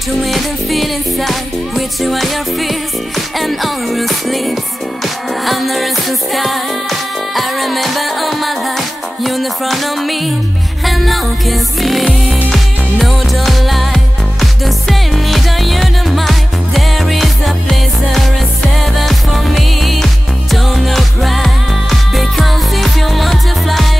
To you with and feel inside With you are your fears And all your sleeps Under the sky. I remember all my life You in the front of me And no can see